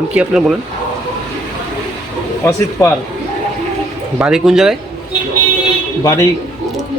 নাম কি আপনার বলেন? অসিত পাল। বাড়ি কোন জায়গায়? বাড়ি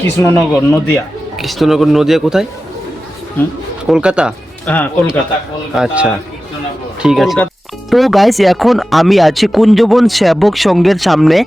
কৃষ্ণনগর নদিয়া। কৃষ্ণনগর নদিয়া কোথায়? কলকাতা? হ্যাঁ কলকাতা। আচ্ছা। ঠিক আছে। তো গাইস এখন আমি আছি কুঞ্জবন সেবক সংঘের সামনে।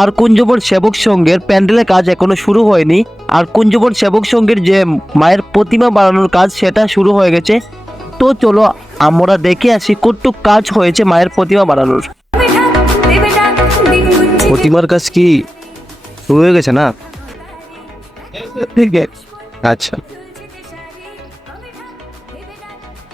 আর কুঞ্জবন সেবক সংঘের প্যান্ডেলের কাজ এখনও শুরু হয়নি। আর কুঞ্জবন সেবক সংঘের যে মায়ের প্রতিমা বানানোর কাজ সেটা শুরু হয়ে গেছে। তো চলো আমরা দেখে আসি কতটুক কাজ হয়েছে মায়ের প্রতিমা বানানোর। প্রতিমার কাজ কি শুরু হয়ে গেছে না? আচ্ছা।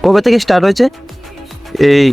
কবে থেকে স্টার্ট হয়েছে? এই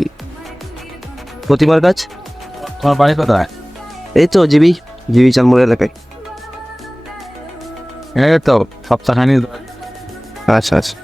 প্রতিমার কাজ? তোমার বাড়ি কোথায়? এই তো জিবি জিবি চালমোড় এলাকায়। এই তো সপ্তাহখানি আচ্ছা আচ্ছা।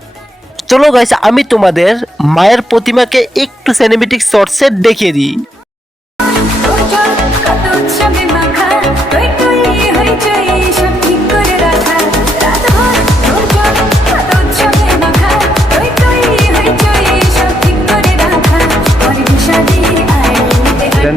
চলো গাইস আমি তোমাদের মায়ের প্রতিমাকে একটু সিনেমেটিক শর্টসে দেখিয়ে দিই।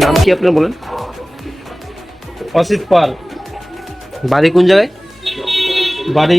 নাম কি আপনার বলেন? অসিত পাল। বাড়ি কোন জায়গায়? বাড়ি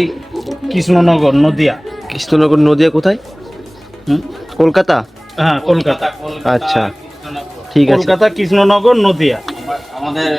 কৃষ্ণনগর নদিয়া। কৃষ্ণনগর নদিয়া কোথায়? হুম? কলকাতা? হ্যাঁ কলকাতা। আচ্ছা ঠিক আছে। কলকাতা কৃষ্ণনগর নদিয়া। আমাদের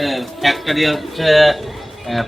ফ্যাক্টরি হচ্ছে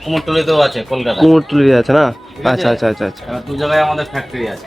কুমোরটুলিতেও আছে কলকাতা কুমোরটুলি আছে না? আচ্ছা আচ্ছা আচ্ছা আচ্ছা। দু জায়গায় আমাদের ফ্যাক্টরি আছে।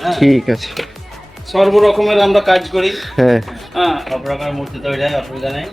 হ্যাঁ? ঠিক আছে। সর্ব রকমের আমরা কাজ করি। হ্যাঁ। হ্যাঁ। সব রকমের মূর্তি তৈরি হয় অসুবিধা নেই।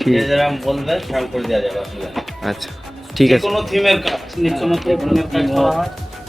ঠিক। যেরকম বলবে সেরকম করে দেওয়া যাবে অসুবিধা আচ্ছা ঠিক আছে। কোনো থিমের কাজ নিত্য নতুন থিমের কাজ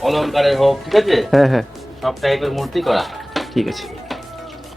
করা অলঙ্কারের হোক ঠিক আছে? হ্যাঁ হ্যাঁ। সব টাইপের মূর্তি করা। ঠিক আছে।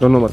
ধন্যবাদ।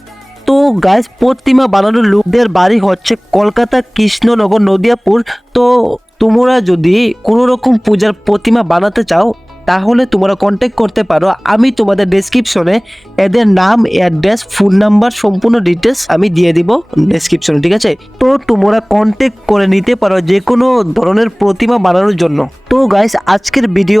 তো গাইস প্রতিমা বানানোর লোকদের বাড়ি হচ্ছে কলকাতা কৃষ্ণনগর নদিয়াপুর। তো তোমরা যদি কোনো রকম পূজার প্রতিমা বানাতে চাও তাহলে তোমরা কন্ট্যাক্ট করতে পারো। আমি তোমাদের ডেসক্রিপশনে এদের নাম অ্যাড্রেস ফোন নাম্বার সম্পূর্ণ ডিটেলস আমি দিয়ে দিব ডেসক্রিপশনে ঠিক আছে? তো তোমরা কন্ট্যাক্ট করে নিতে পারো যে কোনো ধরনের প্রতিমা বানানোর জন্য। তো গাইস আজকের ভিডিও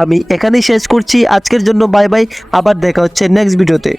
আমি এখানেই শেষ করছি। আজকের জন্য বাই বাই আবার দেখা হচ্ছে নেক্সট ভিডিওতে